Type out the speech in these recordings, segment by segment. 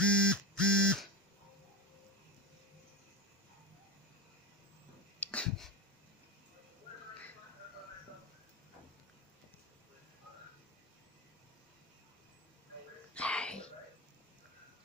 Ai,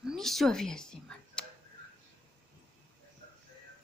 nie so wees nie man.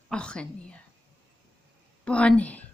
Ag nee. Bonnie.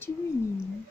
Doing?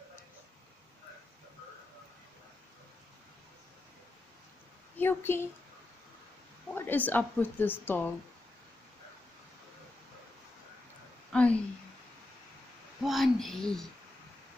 Yuki, what is up with this dog? I. Bonnie,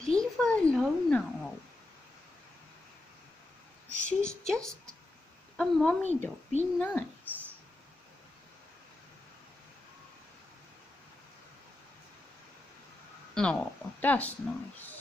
leave her alone now. She's just a mommy dog. Be nice. No, that's nice.